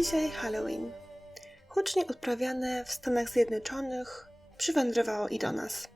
Dzisiaj Halloween. Hucznie odprawiane w Stanach Zjednoczonych przywędrowało i do nas,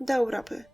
do Europy.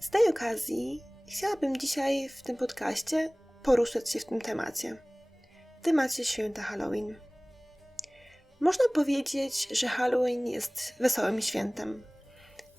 Z tej okazji chciałabym dzisiaj w tym podcaście poruszać się w tym temacie. Temacie święta Halloween. Można powiedzieć, że Halloween jest wesołym świętem,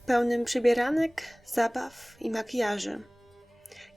pełnym przybieranek, zabaw i makijaży.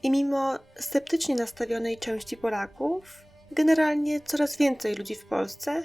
I mimo sceptycznie nastawionej części Polaków, generalnie coraz więcej ludzi w Polsce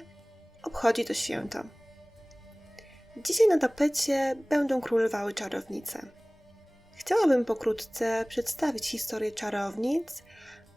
obchodzi to święto. Dzisiaj na tapecie będą królowały czarownice. Chciałabym pokrótce przedstawić historię czarownic,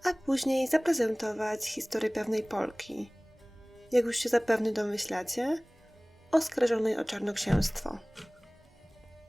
a później zaprezentować historię pewnej Polki. Jak już się zapewne domyślacie, oskarżonej o czarnoksięstwo.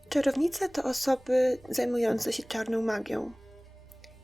Czarownice to osoby zajmujące się czarną magią.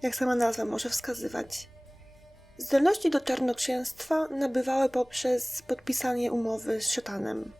Jak sama nazwa może wskazywać. Zdolności do czarnoksięstwa nabywały poprzez podpisanie umowy z szatanem.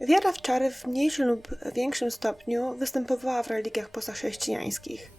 Wiara w czary w mniejszym lub większym stopniu występowała w religiach pozachrześcijańskich.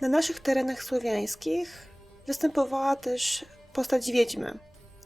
Na naszych terenach słowiańskich występowała też postać wiedźmy,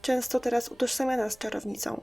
często teraz utożsamiana z czarownicą.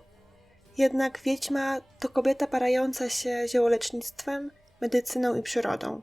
Jednak wiedźma to kobieta parająca się ziołolecznictwem, medycyną i przyrodą.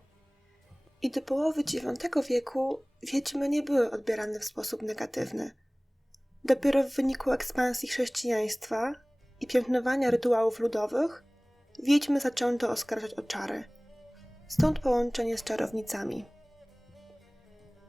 I do połowy IX wieku wiedźmy nie były odbierane w sposób negatywny. Dopiero w wyniku ekspansji chrześcijaństwa i piętnowania rytuałów ludowych wiedźmy zaczęto oskarżać o czary. Stąd połączenie z czarownicami.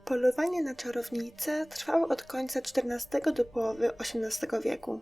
Polowanie na czarownice trwało od końca XIV do połowy XVIII wieku.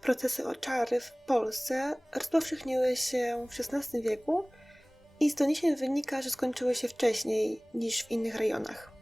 Procesy o czary w Polsce rozpowszechniły się w XVI wieku i z doniesień wynika, że skończyły się wcześniej niż w innych rejonach.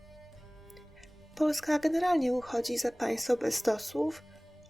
Polska generalnie uchodzi za państwo bez stosów,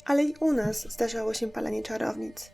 ale i u nas zdarzało się palenie czarownic.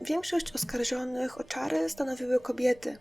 Większość oskarżonych o czary stanowiły kobiety,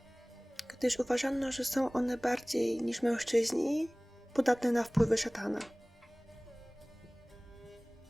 gdyż uważano, że są one bardziej niż mężczyźni podatne na wpływy szatana.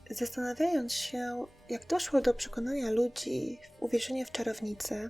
Zastanawiając się, jak doszło do przekonania ludzi w uwierzenie w czarownicę,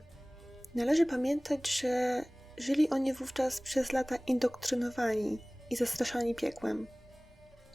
należy pamiętać, że żyli oni wówczas przez lata indoktrynowani i zastraszani piekłem.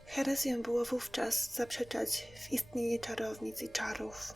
Herezją było wówczas zaprzeczać w istnienie czarownic i czarów.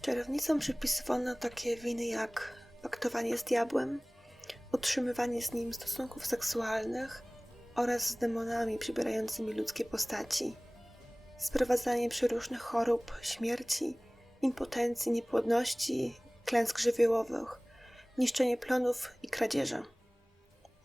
Czarownicom przypisywano takie winy jak paktowanie z diabłem, utrzymywanie z nim stosunków seksualnych oraz z demonami przybierającymi ludzkie postaci, sprowadzanie przeróżnych chorób, śmierci, impotencji, niepłodności, klęsk żywiołowych, niszczenie plonów i kradzieże.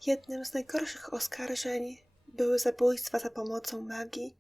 Jednym z najgorszych oskarżeń były zabójstwa za pomocą magii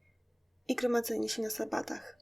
i gromadzenie się na sabatach.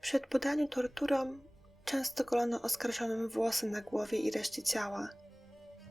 Przed podaniu torturom często golono oskarżonym włosy na głowie i reszcie ciała,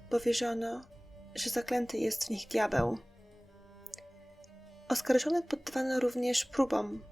bo wierzono, że zaklęty jest w nich diabeł. Oskarżone poddawano również próbom,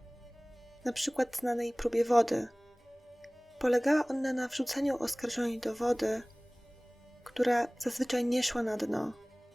na przykład znanej próbie wody. Polegała ona na wrzuceniu oskarżonej do wody, która zazwyczaj nie szła na dno,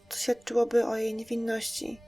co świadczyłoby o jej niewinności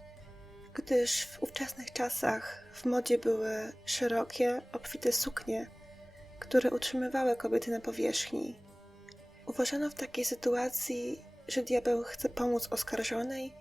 gdyż w ówczesnych czasach w modzie były szerokie, obfite suknie, które utrzymywały kobiety na powierzchni. Uważano w takiej sytuacji, że diabeł chce pomóc oskarżonej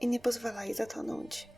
i nie pozwala jej zatonąć.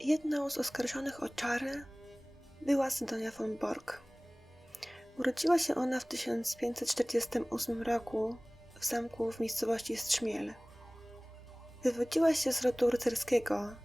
Jedną z oskarżonych o czary była Sydonia von Borg. Urodziła się ona w 1548 roku w zamku w miejscowości Strzmiel. Wywodziła się z rodu rycerskiego,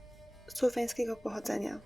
słowiańskiego pochodzenia.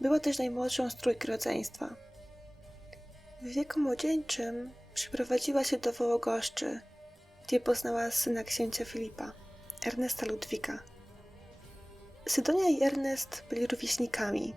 Była też najmłodszą z trójki rodzeństwa. W wieku młodzieńczym przyprowadziła się do Wołogoszczy, gdzie poznała syna księcia Filipa, Ernesta Ludwika. Sydonia i Ernest byli rówieśnikami.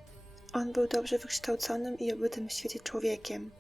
On był dobrze wykształconym i obytym w świecie człowiekiem.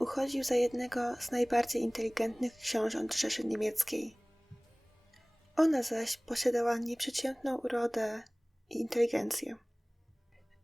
Uchodził za jednego z najbardziej inteligentnych książąt Rzeszy Niemieckiej. Ona zaś posiadała nieprzeciętną urodę i inteligencję.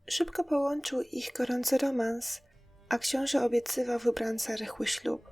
Szybko połączył ich gorący romans, a książę obiecywał wybrance rychły ślub.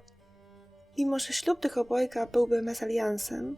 Mimo, że ślub tych obojga byłby mezaliansem,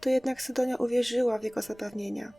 to jednak Sydonia uwierzyła w jego zapewnienia.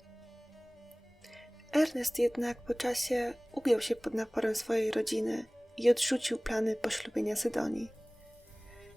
Ernest jednak po czasie ugiął się pod naporem swojej rodziny i odrzucił plany poślubienia Sydonii.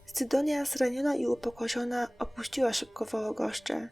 Sydonia, zraniona i upokorzona, opuściła szybko Wołogoszczę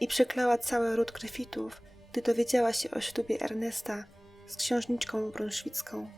i przeklała cały ród Gryfitów, gdy dowiedziała się o ślubie Ernesta z księżniczką brunszwicką.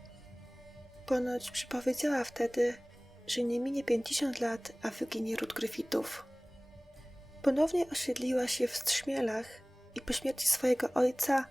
Ponoć przypowiedziała wtedy, że nie minie 50 lat, a wyginie ród Gryfitów. Ponownie osiedliła się w Strzmielach i po śmierci swojego ojca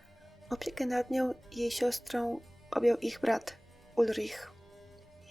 opiekę nad nią i jej siostrą objął ich brat Ulrich.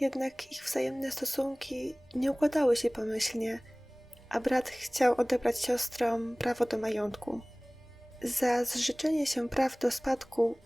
Jednak ich wzajemne stosunki nie układały się pomyślnie, a brat chciał odebrać siostrom prawo do majątku. Za zrzeczenie się praw do spadku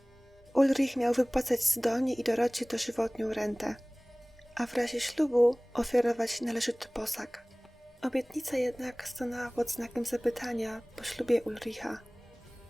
Ulrich miał wypłacać Sydonii i Dorocie dożywotnią rentę, a w razie ślubu ofiarować należyty posag. Obietnica jednak stanęła pod znakiem zapytania po ślubie Ulricha,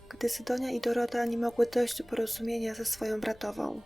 gdy Sydonia i Dorota nie mogły dojść do porozumienia ze swoją bratową.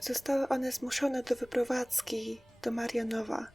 Zostały one zmuszone do wyprowadzki do Marianowa,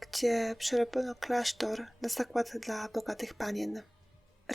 gdzie przerobiono klasztor na zakład dla bogatych panien.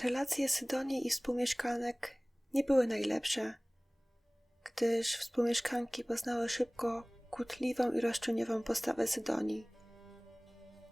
Relacje Sydonii i współmieszkanek nie były najlepsze, gdyż współmieszkanki poznały szybko kłótliwą i roszczeniową postawę Sydonii.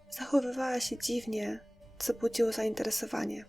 Zachowywała się dziwnie, co budziło zainteresowanie.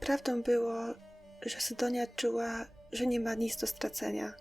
Prawdą było, że Sydonia czuła, że nie ma nic do stracenia.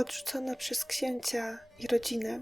Odrzucona przez księcia i rodzinę,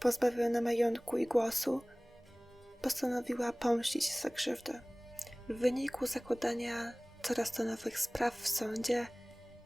pozbawiona majątku i głosu, postanowiła pomścić za krzywdę. W wyniku zakładania coraz to nowych spraw w sądzie,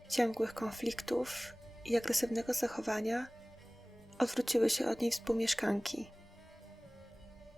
ciągłych konfliktów i agresywnego zachowania, odwróciły się od niej współmieszkanki.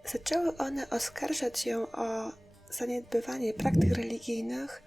Zaczęły one oskarżać się o zaniedbywanie praktyk religijnych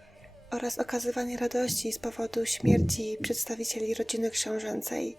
oraz okazywanie radości z powodu śmierci przedstawicieli rodziny książęcej.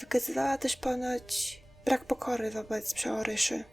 Wykazywała też ponoć brak pokory wobec przeoryszy.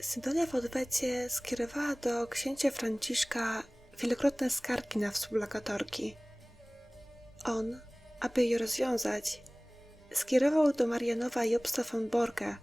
Sydonia w odwecie skierowała do księcia Franciszka wielokrotne skargi na współlokatorki. On, aby je rozwiązać, skierował do Marianowa Jobsta von Borke,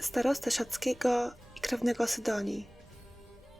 starostę szackiego i krewnego Sydonii.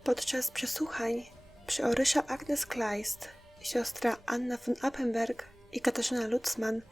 Podczas przesłuchań przeorysza Agnes Kleist, siostra Anna von Appenberg i Katarzyna Lutzmann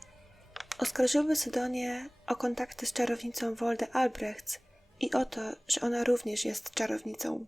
oskarżyły Sydonię o kontakty z czarownicą Wolde Albrechts i o to, że ona również jest czarownicą.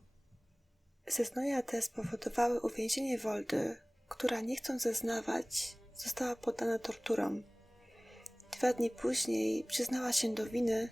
Zeznania te spowodowały uwięzienie Woldy, która nie chcąc zeznawać, została poddana torturom. Dwa dni później przyznała się do winy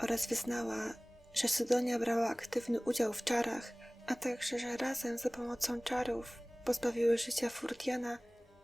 oraz wyznała, że Sydonia brała aktywny udział w czarach, a także, że razem za pomocą czarów pozbawiły życia Furtiana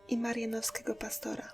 i marianowskiego pastora.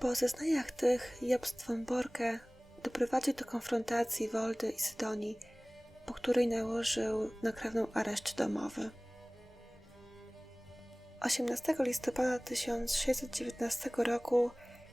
Po zeznaniach tych Jobst von Borke doprowadził do konfrontacji Woldy i Sydonii, po której nałożył na krewną areszt domowy. 18 listopada 1619 roku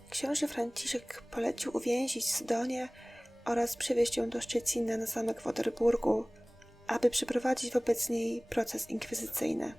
książę Franciszek polecił uwięzić Sydonię oraz przywieźć ją do Szczecina na zamek w Oderburgu, aby przeprowadzić wobec niej proces inkwizycyjny.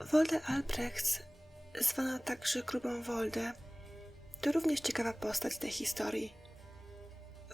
Woldę Albrecht, zwana także Grubą Woldę, to również ciekawa postać tej historii.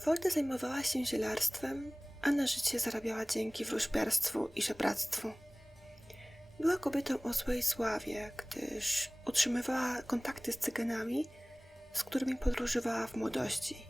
Wolda zajmowała się zielarstwem, a na życie zarabiała dzięki wróżbiarstwu i żebractwu. Była kobietą o złej sławie, gdyż utrzymywała kontakty z cyganami, z którymi podróżowała w młodości.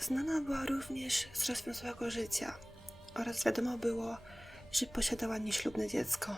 Znana była również z rozwiązłego życia oraz wiadomo było, że posiadała nieślubne dziecko.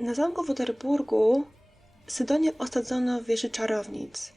Na zamku w Oderburgu Sydonię osadzono wieży czarownic.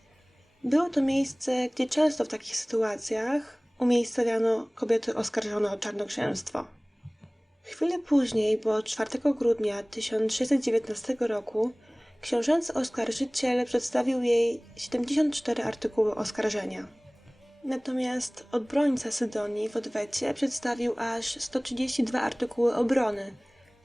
Było to miejsce, gdzie często w takich sytuacjach umiejscowiano kobiety oskarżone o czarnoksięstwo. Chwilę później, bo 4 grudnia 1619 roku, książęcy oskarżyciel przedstawił jej 74 artykuły oskarżenia. Natomiast obrońca Sydonii w odwecie przedstawił aż 132 artykuły obrony,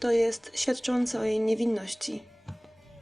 to jest świadczące o jej niewinności.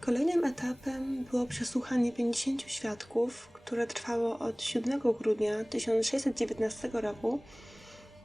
Kolejnym etapem było przesłuchanie 50 świadków, które trwało od 7 grudnia 1619 roku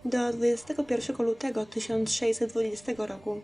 do 21 lutego 1620 roku.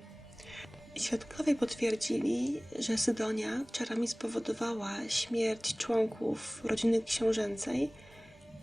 Świadkowie potwierdzili, że Sydonia czarami spowodowała śmierć członków rodziny książęcej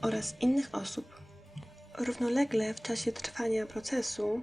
oraz innych osób. Równolegle w czasie trwania procesu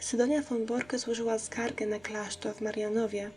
Sydonia von Borke złożyła skargę na klasztor w Marianowie,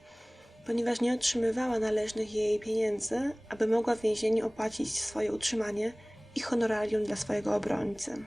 ponieważ nie otrzymywała należnych jej pieniędzy, aby mogła w więzieniu opłacić swoje utrzymanie i honorarium dla swojego obrońcy.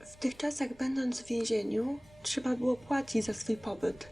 W tych czasach, będąc w więzieniu, trzeba było płacić za swój pobyt.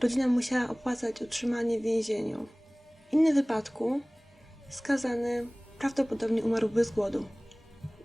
Rodzina musiała opłacać utrzymanie w więzieniu. W innym wypadku skazany prawdopodobnie umarłby z głodu.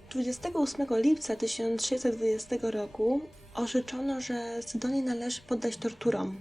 28 lipca 1620 roku orzeczono, że Sydonii należy poddać torturom.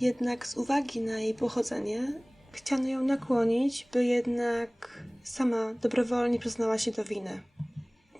Jednak z uwagi na jej pochodzenie chciano ją nakłonić, by jednak sama dobrowolnie przyznała się do winy.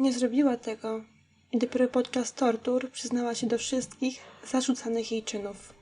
Nie zrobiła tego i dopiero podczas tortur przyznała się do wszystkich zarzucanych jej czynów.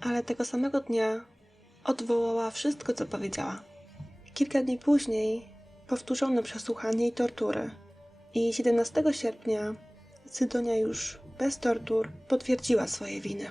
Ale tego samego dnia odwołała wszystko, co powiedziała. Kilka dni później powtórzono przesłuchanie i tortury i 17 sierpnia Sydonia już bez tortur potwierdziła swoje winy.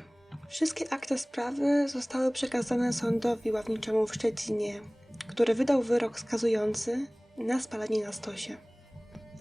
Wszystkie akta sprawy zostały przekazane sądowi ławniczemu w Szczecinie, który wydał wyrok skazujący na spalenie na stosie.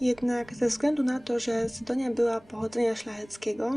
Jednak ze względu na to, że Sydonia była pochodzenia szlacheckiego,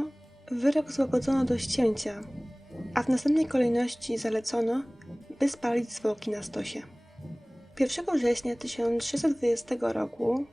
wyrok złagodzono do ścięcia, a w następnej kolejności zalecono, by spalić zwłoki na stosie. 1 września 1620 roku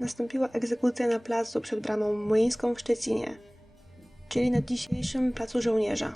nastąpiła egzekucja na placu przed bramą młyńską w Szczecinie, czyli na dzisiejszym placu żołnierza.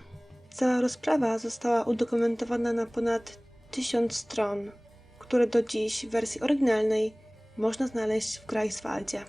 Cała rozprawa została udokumentowana na ponad tysiąc stron, które do dziś w wersji oryginalnej można znaleźć w Greifswaldzie.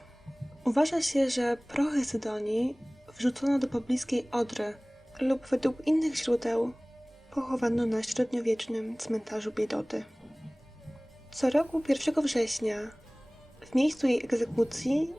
Uważa się, że prochy Sydonii wrzucono do pobliskiej Odry lub według innych źródeł pochowano na średniowiecznym cmentarzu Biedoty. Co roku 1 września w miejscu jej egzekucji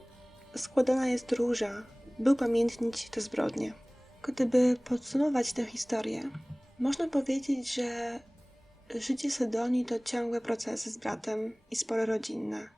składana jest róża, by upamiętnić te zbrodnie. Gdyby podsumować tę historię, można powiedzieć, że życie Sydonii to ciągłe procesy z bratem i spore rodzinne.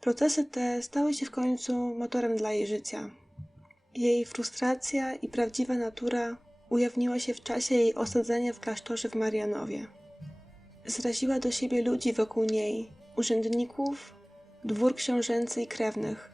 Procesy te stały się w końcu motorem dla jej życia. Jej frustracja i prawdziwa natura ujawniła się w czasie jej osadzenia w klasztorze w Marianowie. Zraziła do siebie ludzi wokół niej, urzędników, dwór książęcy i krewnych.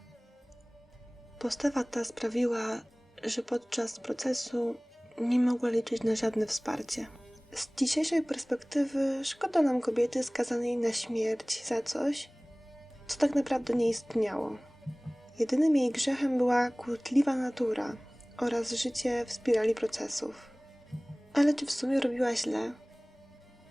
Postawa ta sprawiła, że podczas procesu nie mogła liczyć na żadne wsparcie. Z dzisiejszej perspektywy szkoda nam kobiety skazanej na śmierć za coś, co tak naprawdę nie istniało. Jedynym jej grzechem była kłótliwa natura oraz życie w spirali procesów. Ale czy w sumie robiła źle?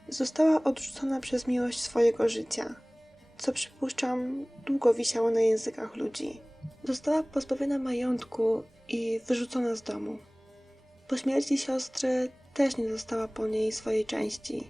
Została odrzucona przez miłość swojego życia, co przypuszczam długo wisiało na językach ludzi. Została pozbawiona majątku i wyrzucona z domu. Po śmierci siostry też nie została po niej swojej części.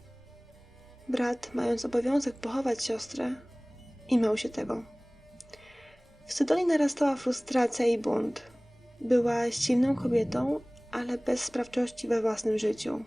Brat, mając obowiązek pochować siostrę, imał się tego. W Sydonii narastała frustracja i bunt. Była silną kobietą, ale bez sprawczości we własnym życiu.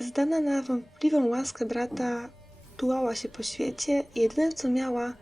Zdana na wątpliwą łaskę brata, tułała się po świecie i jedyne co miała,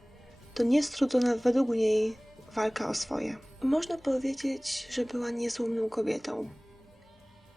to niestrudzona według niej walka o swoje. Można powiedzieć, że była niezłomną kobietą.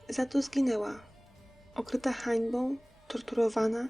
Za to zginęła, okryta hańbą, torturowana,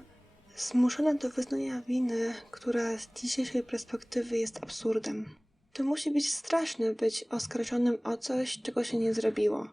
zmuszona do wyznania winy, która z dzisiejszej perspektywy jest absurdem. To musi być straszne być oskarżonym o coś, czego się nie zrobiło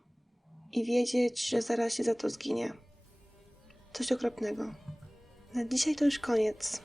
i wiedzieć, że zaraz się za to zginie. Coś okropnego. Na dzisiaj to już koniec.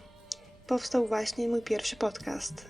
Powstał właśnie mój pierwszy podcast.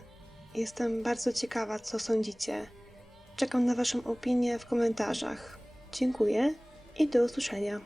Jestem bardzo ciekawa, co sądzicie. Czekam na Waszą opinię w komentarzach. Dziękuję i do usłyszenia.